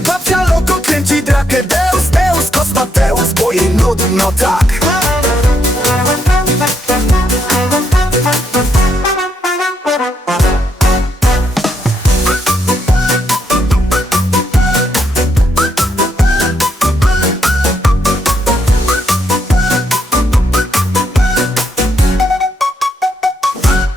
Babcia loko kręci drakę. Deus, Deus, Kosmateus, bo jej nudno tak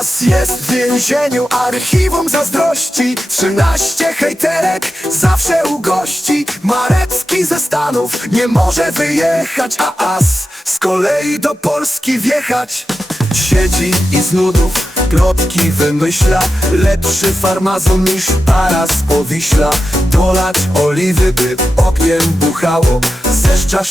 Jest w więzieniu archiwum zazdrości. 13 hejterek zawsze u gości. Marecki ze Stanów nie może wyjechać A As z kolei do Polski wjechać. Siedzi i z nudów plotki wymyśla. Lepszy farmazon niż para z powiśla. Dolać oliwy, by ogniem buchało. Zeszczasz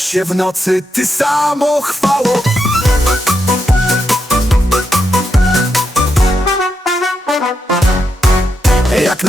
się w nocy, ty samo chwało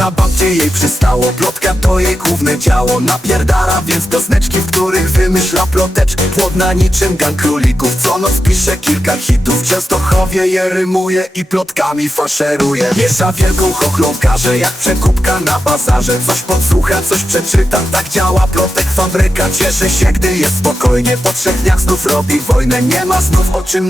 na babcie jej przystało. Plotka to jej główne działo Napierdala więc do w których wymyśla ploteczki Płodna niczym gang królików. Co noc pisze kilka hitów. Częstochowie je rymuje i plotkami faszeruje. Miesza wielką chochlą każe Jak przekupka na bazarze. Coś podsłucha, coś przeczyta. Tak działa plotek fabryka Cieszę się, gdy jest spokojnie. Po trzech dniach znów robi wojnę. Nie ma znów o czym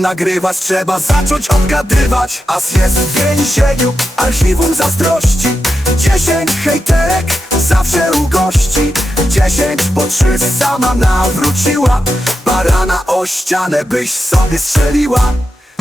nagrywać. Trzeba zacząć odgadywać. As jest w więzieniu Archiwum zazdrości Dziesięć hejterek zawsze u gości. Dziesięć po trzy sama nawróciła. Barana o ścianę byś sobie strzeliła.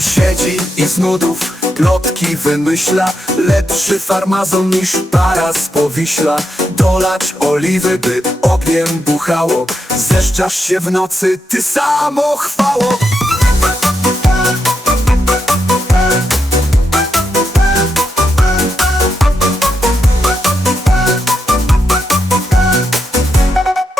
Siedzi i z nudów plotki wymyśla. Lepszy farmazon niż para z powiśla. Dolać oliwy, by ogniem buchało. Zeszczasz się w nocy, ty samo chwało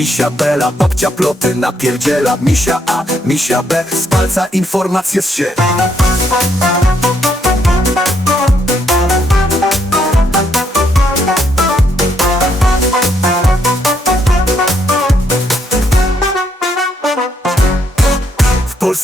misia Bela, babcia ploty napierdziela. Misia A, misia B, z palca informacje z się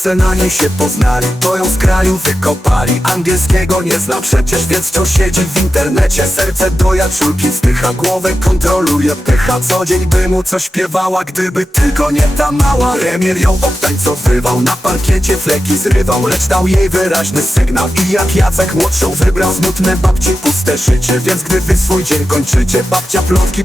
Polsce na niej się poznali, to ją z kraju wykopali. Angielskiego nie zna przecież, więc wciąż siedzi w internecie? Serce do jaczulki wzdycha, głowę kontroluje pycha Co dzień by mu coś śpiewała, gdyby tylko nie ta mała Premier ją obtańcowywał, na parkiecie fleki zrywał Lecz dał jej wyraźny sygnał. I jak Jacek młodszą wybrał Smutne babci puste życie, więc gdy wy swój dzień kończycie Babcia plotki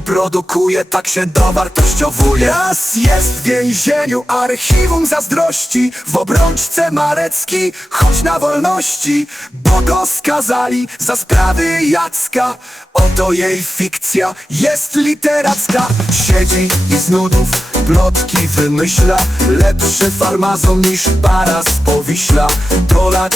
produkuje, tak się dowartościowuje. Raz jest w więzieniu archiwum zazdrości W obrączce Marecki, choć na wolności Bo go skazali za sprawy Jacka. Oto jej fikcja jest literacka. Siedzi i z nudów plotki wymyśla. Lepszy farmazon niż para z powiśla. Dolać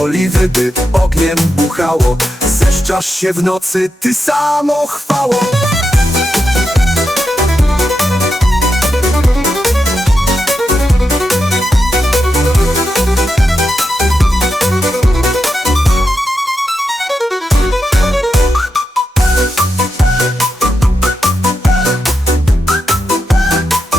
oliwy, by ogniem buchało. Zeszczasz się w nocy, ty samo chwało